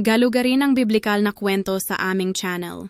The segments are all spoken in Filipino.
Galugarin ang biblikal na kwento sa aming channel.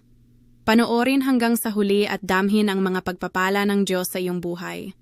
Panoorin hanggang sa huli at damhin ang mga pagpapala ng Diyos sa iyong buhay.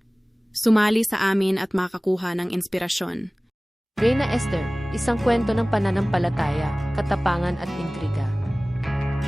Sumali sa amin at makakuha ng inspirasyon. Reyna Esther, isang kwento ng pananampalataya, katapangan at intriga.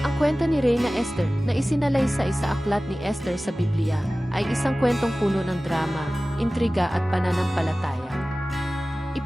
Ang kwento ni Reyna Esther na isinalay sa isa aklat ni Esther sa Biblia ay isang kwentong puno ng drama, intriga at pananampalataya.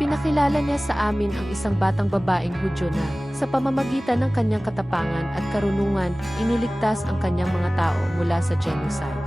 Ipinakilala niya sa amin ang isang batang babaeng Hudyo na, sa pamamagitan ng kanyang katapangan at karunungan, iniligtas ang kanyang mga tao mula sa genocide.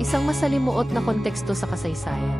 Isang masalimuot na konteksto sa kasaysayan.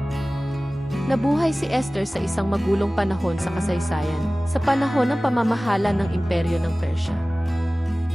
Nabuhay si Esther sa isang magulong panahon sa kasaysayan, sa panahon ng pamamahala ng imperyo ng Persia.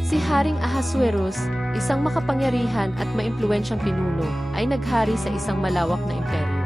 Si Haring Ahasuerus, isang makapangyarihan at maimpluwensyang pinuno, ay naghari sa isang malawak na imperyo.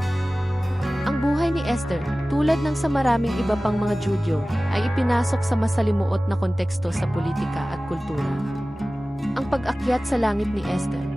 Ni Esther, tulad ng sa maraming iba pang mga Judyo, ay ipinasok sa masalimuot na konteksto sa politika at kultura. Ang pag-akyat sa langit ni Esther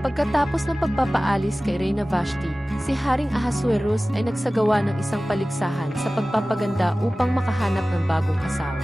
Pagkatapos ng pagpapaalis kay Reyna Vashti, si Haring Ahasuerus ay nagsagawa ng isang paligsahan sa pagpapaganda upang makahanap ng bagong asawa.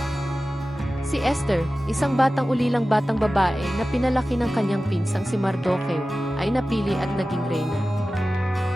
Si Esther, isang batang ulilang batang babae na pinalaki ng kanyang pinsang si Mardocheo, ay napili at naging reyna.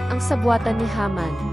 Ang sabwatan ni Haman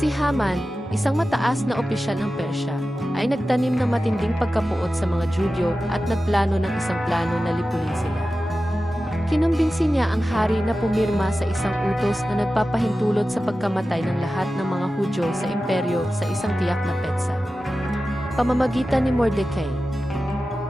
Si Haman, isang mataas na opisyal ng Persya, ay nagtanim ng matinding pagkapuot sa mga Judyo at nagplano ng isang plano na lipulin sila. Kinumbinsi niya ang hari na pumirma sa isang utos na nagpapahintulot sa pagkamatay ng lahat ng mga Hudyo sa imperyo sa isang tiyak na petsa. Pamamagitan ni Mordecai.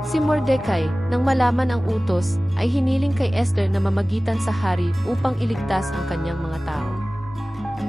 Si Mordecai, nang malaman ang utos, ay hiniling kay Esther na mamagitan sa hari upang iligtas ang kanyang mga tao.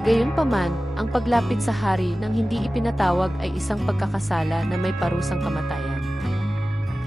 Gayunpaman, ang paglapit sa hari nang hindi ipinatawag ay isang pagkakasala na may parusang kamatayan.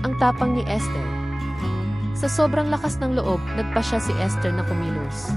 Ang tapang ni Esther sa sobrang lakas ng loob, nagpa siya si Esther na kumilos.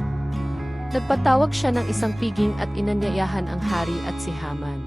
Nagpatawag siya ng isang piging at inanyayahan ang hari at si Haman.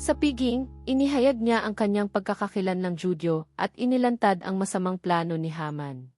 Sa piging, inihayag niya ang kanyang pagkakakilan ng Judyo at inilantad ang masamang plano ni Haman.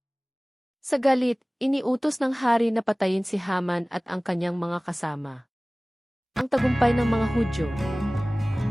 Sa galit, iniutos ng hari na patayin si Haman at ang kanyang mga kasama. Ang tagumpay ng mga Hudyo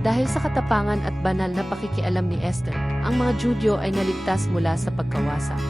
Dahil sa katapangan at banal na pakikialam ni Esther, ang mga Judyo ay naligtas mula sa pagkawasak.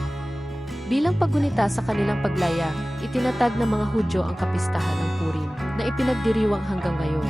Bilang paggunita sa kanilang paglaya, itinatag ng mga Hudyo ang kapistahan ng Purim na ipinagdiriwang hanggang ngayon.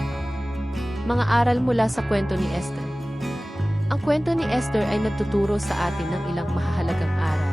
Mga aral mula sa kwento ni Esther Ang kwento ni Esther ay nagtuturo sa atin ng ilang mahahalagang aral.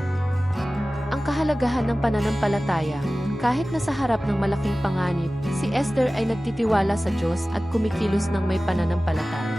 Kahalagahan ng pananampalataya, kahit na sa harap ng malaking panganib, si Esther ay nagtitiwala sa Diyos at kumikilos ng may pananampalataya.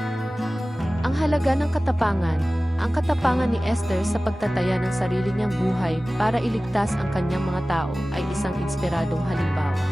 Ang halaga ng katapangan, ang katapangan ni Esther sa pagtataya ng sarili niyang buhay para iligtas ang kanyang mga tao ay isang inspiradong halimbawa.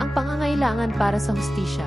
Ang pangangailangan para sa hustisya,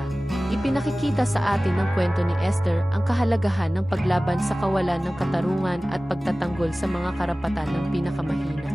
ipinakikita sa atin ng kwento ni Esther ang kahalagahan ng paglaban sa kawalan ng katarungan at pagtatanggol sa mga karapatan ng pinakamahina.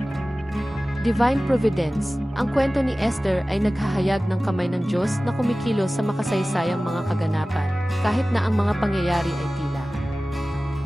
Divine Providence, ang kwento ni Esther ay naghahayag ng kamay ng Diyos na kumikilos sa makasaysayang mga kaganapan, kahit na ang mga pangyayari ay tila.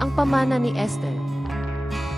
Ang pamana ni Esther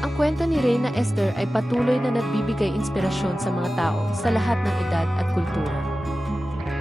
Ang kwento ni Reyna Esther ay patuloy na nagbibigay inspirasyon sa mga tao sa lahat ng edad at kultura.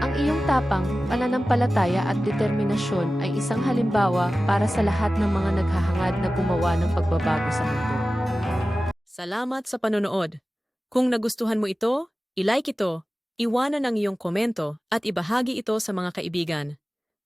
Ang iyong tapang, pananampalataya at determinasyon ay isang halimbawa para sa lahat ng mga naghahangad na gumawa ng pagbabago sa mundo. Salamat sa panonood. Kung nagustuhan mo ito, ilike ito, iwanan ang iyong komento at ibahagi ito sa mga kaibigan.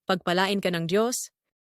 Pagpalain ka ng Diyos,